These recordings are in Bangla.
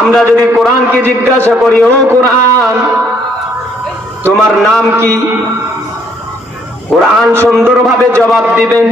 আমরা যদি কোরআনকে জিজ্ঞাসা করি, ও কোরআন, তোমার নাম কি? কোরআন সুন্দরভাবে জবাব দিবেন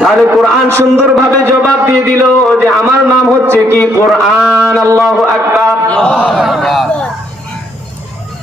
তাহলে কোরআন সুন্দরভাবে জবাব দিয়ে দিল যে, আমার নাম হচ্ছে কি? কোরআন, আল্লাহ আকবার।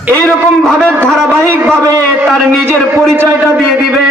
এইরকম ভাবে ধারাবাহিক ভাবে তার নিজের পরিচয়টা দিয়ে দিবে।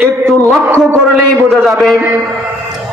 একটু লক্ষ্য করলেই বোঝা যাবে।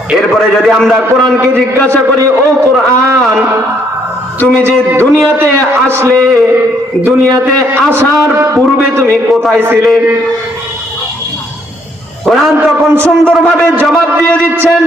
এরপরে যদি আমরা কোরআনকে জিজ্ঞাসা করি, ও কোরআন, তুমি যে দুনিয়াতে আসলে, দুনিয়াতে আসার পূর্বে তুমি কোথায় ছিলে? কোরআন তখন সুন্দরভাবে জবাব দিয়ে দিচ্ছেন,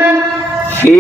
ফি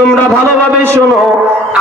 তোমরা ভালোভাবে শোনো।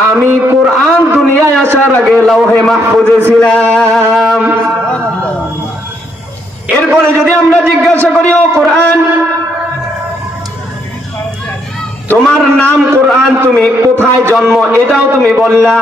আমি কোরআন দুনিয়ায় আসার আগে লাউহে মাহফুজে ছিলাম। এরপরে যদি আমরা জিজ্ঞাসা করি, ও কোরআন, তোমার নাম কোরআন তুমি কোথায় জন্ম? এটাও তুমি বললা।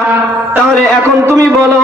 তাহলে এখন তুমি বলো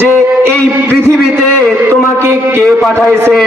যে এই পৃথিবীতে তোমাকে কে পাঠাইছে?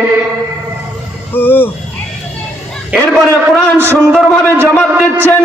এরপরে কোরআন সুন্দরভাবে জবাব দিচ্ছেন।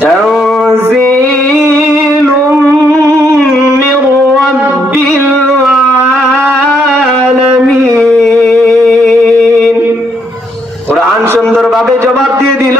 تنزيل من رب العالمين কোরআন সুন্দরভাবে জবাব দিয়ে দিল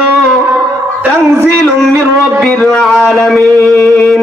তানজিলুম মির রাব্বিল আলামিন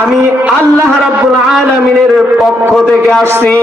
আমি আল্লাহ রাব্বুল আলামিনের পক্ষ থেকে আসছি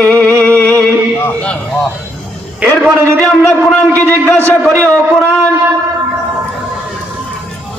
এরপরে যদি আমরা কোরআনকে জিজ্ঞাসা করি ও কোরআন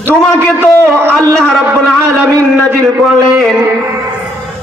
তোমাকে তো আল্লাহ রাব্বুল আলামিন নাজিল করলেন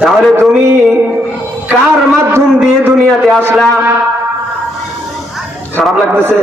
তাহলে তুমি কার মাধ্যম দিয়ে দুনিয়াতে আসলা খারাপ লাগতেছে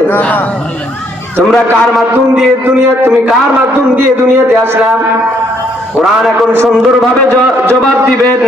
তোমরা কার মাধ্যম দিয়ে দুনিয়া তুমি কার মাধ্যম দিয়ে দুনিয়াতে আসলাম কোরআন এখন সুন্দরভাবে জ- জবাব দিবেন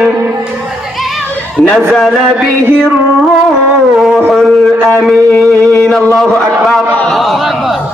نزل به الروح الأمين الله أكبر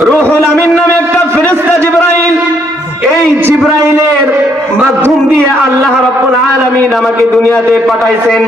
রুহুল আমিন নামে একটা ফেরেশতা জিব্রাইল এই জিব্রাইলের মাধ্যম দিয়ে আল্লাহ রাব্বুল আলামিন আমাকে দুনিয়াতে পাঠাইছেন।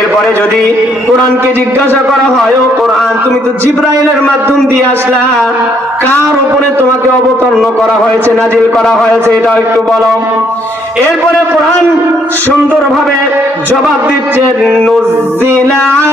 এরপরে যদি কোরআনকে জিজ্ঞাসা করা হয়, ও কোরআন, তুমি তো জিব্রাইলের মাধ্যম দিয়ে আসলা, কার উপরে তোমাকে অবতরণ করা হয়েছে, নাজিল করা হয়েছে, এটা একটু বলো? এরপরে কোরআন সুন্দরভাবে জবাব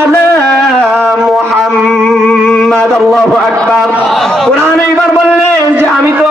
আলা মুহাম্মদ, আল্লাহু আকবার কোরআন এইবার বললেন যে আমি তো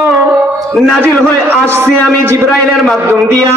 নাজিল হয়ে আসছি আমি জিব্রাইলের মাধ্যম দিয়া।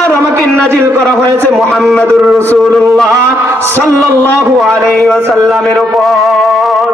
আর আমাকে নাজিল করা হয়েছে মুহাম্মাদুর রাসূলুল্লাহ সাল্লাল্লাহু আলাইহি ওয়াসাল্লামের উপর।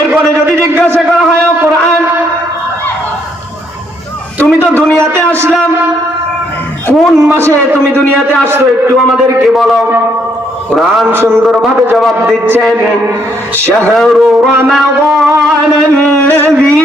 এরপরে যদি জিজ্ঞাসা করা হয় কোরআন, তুমি তো দুনিয়াতে আসলাম, কোন মাসে তুমি দুনিয়াতে আসছো একটু আমাদেরকে বলো। কোরআন সুন্দরভাবে জবাব দিচ্ছেন, শাহরু রমাদান আল্লাযী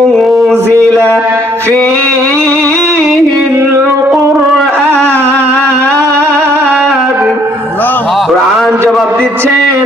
উনজিলা ফীহি আল-কুরআন কোরআন জবাব দিচ্ছেন,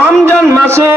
রমজান মাসে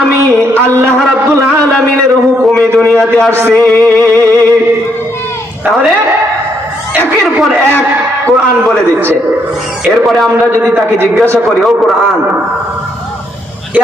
আমি আল্লাহ রাব্বুল আলামিনের হুকুমে দুনিয়াতে আসছি। তাহলে একের পর এক কোরআন বলে দিচ্ছে। এরপরে আমরা যদি তাকে জিজ্ঞাসা করি, ও কোরআন,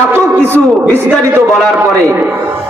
এত কিছু বিস্তারিত বলার পরে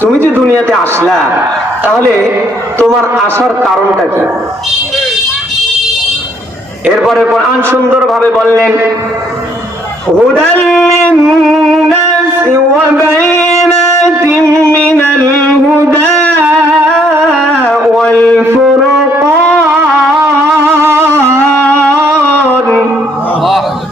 তুমি যে দুনিয়াতে আসলা, তাহলে তোমার আসার কারণটা কি? এরপরে কোরআন সুন্দরভাবে বললেন, হুদাল লিন্নাস ওয়া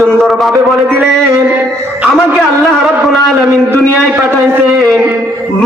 সুন্দরভাবে বলে দিলেন, আমাকে আল্লাহ আলামিন দুনিয়ায় পাঠাইছেন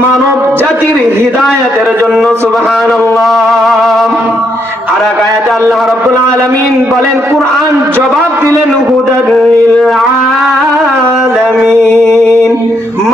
মানব জাতির হিদায়াতের জন্য, সুবহানাল্লাহ। আর এক আয়াতে আল্লাহ বলেন জবাব দিলেন আলামিন।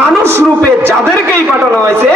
মানুষ রূপে যাদেরকেই পাঠানো হয়েছে,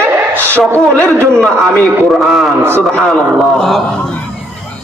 সকলের জন্য আমি কোরআন, সুবহানাল্লাহ।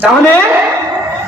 তাহলে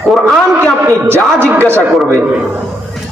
কোরআনকে আপনি যা জিজ্ঞাসা করবেন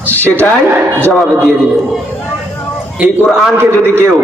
সেটাই জবাবে দিয়ে দিবেন এই কোরআনকে যদি কেউ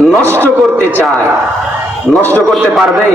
নষ্ট করতে চায়, নষ্ট করতে পারবে?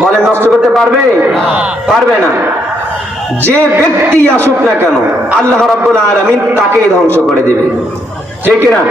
বলে নষ্ট করতে পারবে? পারবে না। যে ব্যক্তি আসুক না কেন, আল্লাহ রাব্বুল আলামিন তাকেই ধ্বংস করে দিবে। ঠিক না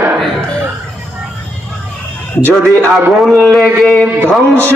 যদি আগুন লেগে ধ্বংস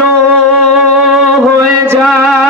হয়ে যায়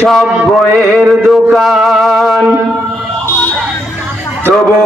সব বইয়ের দোকান। তবু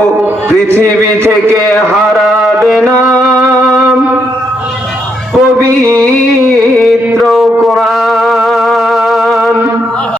পৃথিবী থেকে হারাবে না।